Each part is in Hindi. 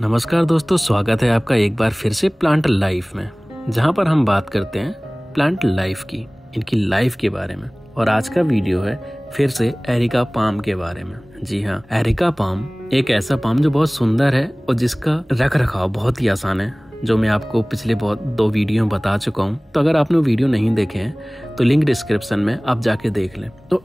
नमस्कार दोस्तों, स्वागत है आपका एक बार फिर से प्लांट लाइफ में, जहाँ पर हम बात करते हैं प्लांट लाइफ की, इनकी लाइफ के बारे में। और आज का वीडियो है फिर से एरिका पाम के बारे में। जी हाँ एरिका पाम एक ऐसा पाम जो बहुत सुंदर है और जिसका रख रखाव बहुत ही आसान है, जो मैं आपको पिछले बहुत दो वीडियो बता चुका हूँ। तो अगर आपने वीडियो नहीं देखे हैं तो लिंक डिस्क्रिप्शन में आप जाके देख लें। तो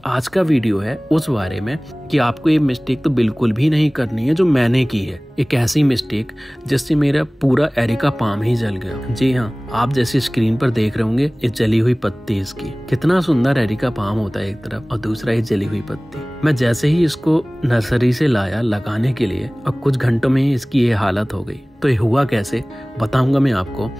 आज का वीडियो है उस बारे में कि आपको ये मिस्टेक तो बिल्कुल भी नहीं करनी है जो मैंने की है। एक ऐसी मिस्टेक जिससे मेरा पूरा एरिका पाम ही जल गया। जी हाँ आप जैसे स्क्रीन पर देख रहे होंगे, ये जली हुई पत्ती इसकी। कितना सुंदर एरिका पाम होता है एक तरफ़ और दूसरा ये जली हुई पत्ती। मैं जैसे ही इसको नर्सरी से लाया लगाने के लिए और कुछ घंटों में इसकी ये हालत हो गई। तो ये हुआ कैसे? बताऊँगा मैं आपको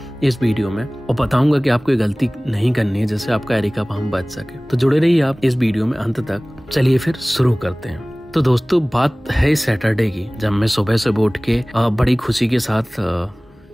इस वीडियो में और बताऊँगा कि आपको ये गलती नहीं करनी है जैसे आपका एरिका हम बच सके। तो जुड़े रहिए आप इस वीडियो में अंत तक। चलिए फिर शुरू करते हैं। तो दोस्तों, बात है सैटरडे की, जब मैं सुबह से उठ के बड़ी खुशी के साथ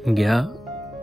गया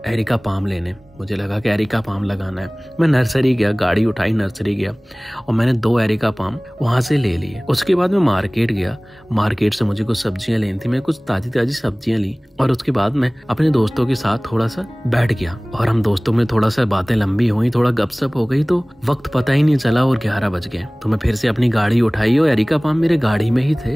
एरिका पाम लेने। मुझे लगा कि एरिका पाम लगाना है। मैं नर्सरी गया, गाड़ी उठाई, नर्सरी गया और मैंने दो एरिका पाम वहाँ से ले लिए। उसके बाद मैं मार्केट गया। मार्केट से मुझे कुछ सब्ज़ियाँ लेनी थी। मैं कुछ ताजी ताजी सब्ज़ियाँ ली और उसके बाद मैं अपने दोस्तों के साथ थोड़ा सा बैठ गया और हम दोस्तों में थोड़ा सा बातें लंबी हुई, थोड़ा गपसप हो गई तो वक्त पता ही नहीं चला और ग्यारह बज गए। तो मैं फिर से अपनी गाड़ी उठाई और एरिका पाम मेरे गाड़ी में ही थे।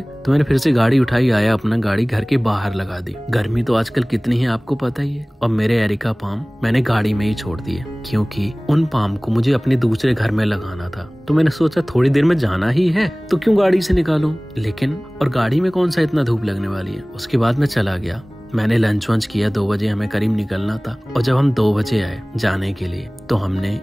तो मैंने फिर से गाड़ी उठाई, आया अपना गाड़ी घर के बाहर लगा दी। गर्मी तो आजकल कितनी है आपको पता ही है। और मेरे एरिका पाम, मैंने गाड़ी में ही छोड़ दिए, क्योंकि उन पाम को मुझे अपने दूसरे घर में लगाना था। तो मैंने सोचा, थोड़ी देर में जाना ही है तो क्यों गाड़ी से निकालूं? लेकिन, और गाड़ी में कौन सा इतना धूप लगने वाली है? उसके बाद मैं चला गया। मैंने लंच वंच किया, दो बजे हमें करीब निकलना था। और जब हम दो बजे आए जाने के लिए तो हमने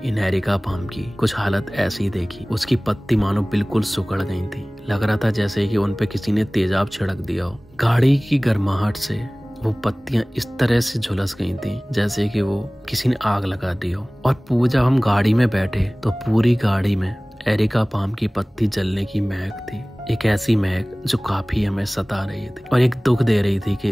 इन एरिका पाम की कुछ हालत ऐसी देखी। उसकी पत्ती मानो बिल्कुल सुकड़ गई थी। लग रहा था जैसे कि उन पे किसी ने तेजाब छिड़क दिया हो। गाड़ी की गर्माहट से वो पत्तियाँ इस तरह से झुलस गई थी, जैसे कि वो किसी ने आग लगा दी हो। और पूजा हम गाड़ी में बैठे तो पूरी गाड़ी में एरिका पाम की पत्ती जलने की महक थी। एक ऐसी महक जो काफ़ी हमें सता रही थी। और एक दुख दे रही थी कि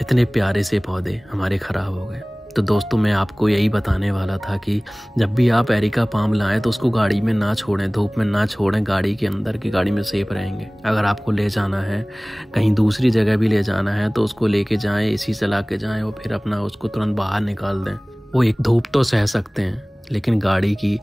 इतने प्यारे से पौधे हमारे खराब हो गए। तो दोस्तों, मैं आपको यही बताने वाला था कि जब भी आप एरिका पाम लाएँ तो उसको गाड़ी में ना छोड़ें, धूप में ना छोड़ें, गाड़ी के अंदर की गाड़ी में सेफ़ रहेंगे। अगर आपको ले जाना है, कहीं दूसरी जगह भी ले जाना है तो उसको लेके जाएँ इसी चला के जाएँ और फिर अपना उसको तुरंत बाहर निकाल दें। वो एक धूप तो सह सकते हैं, लेकिन गाड़ी की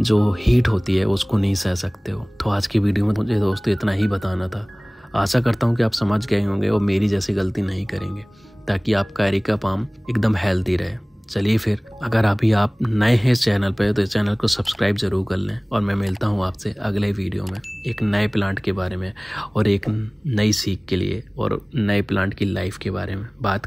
जो हीट होती है, उसको नहीं सह सकते हो। तो आज की वीडियो में मुझे दोस्तों इतना ही बताना था। आशा करता हूँ कि आप समझ गए होंगे और मेरी जैसी गलती नहीं करेंगे। ताकि आपका एरिका पाम एकदम हेल्दी रहे। चलिए फिर, अगर अभी आप नए हैं इस चैनल पर तो इस चैनल को सब्सक्राइब ज़रूर कर लें और मैं मिलता हूँ आपसे अगले वीडियो में एक नए प्लांट के बारे में और एक नई सीख के लिए और नए प्लांट की लाइफ के बारे में बात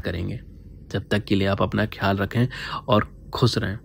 करेंगे। जब तक के लिए आप अपना ख्याल रखें और खुश रहें।